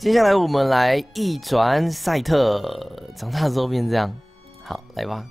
接下来我们来一转赛特，长大之后变这样。好，来吧。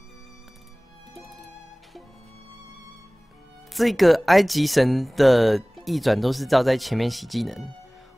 这个埃及神的一转都是照在前面洗技能，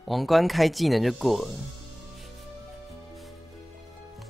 王冠开技能就过了。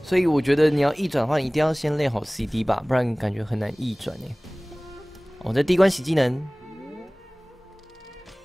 所以我觉得你要一转的话，一定要先练好 CD 吧，不然感觉很难一转哎。我在第一关洗技能，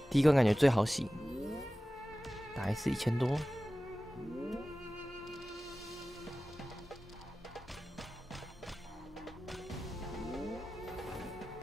第一关感觉最好洗，打一次一千多。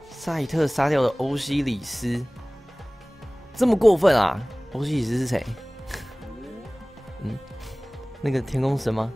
赛特杀掉了欧西里斯，这么过分啊！欧西里斯是谁？嗯，那个天空神吗？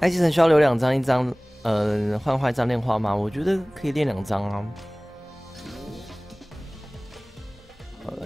埃及神需要留两张，一张呃换坏张炼花吗？我觉得可以练两张啊。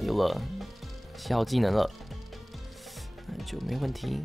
有了，消耗技能了，那就没问题。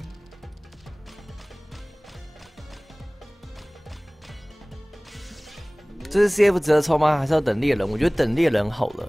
这是 CF 值得抽吗？还是要等猎人？我觉得等猎人好了，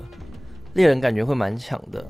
猎人感觉会蛮强的。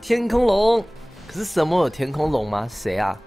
天空龙，可是什么有天空龙吗？谁啊？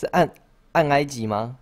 是按按埃及吗？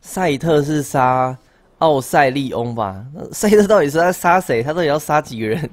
赛特是杀奥赛利翁吧？赛特到底是在杀谁？他到底要杀几个人？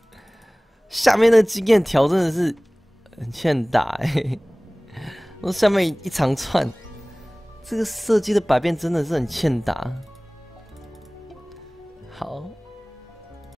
下面那个经验条真的是很欠打哎！我下面一长串，这个设计的百变真的是很欠打。好，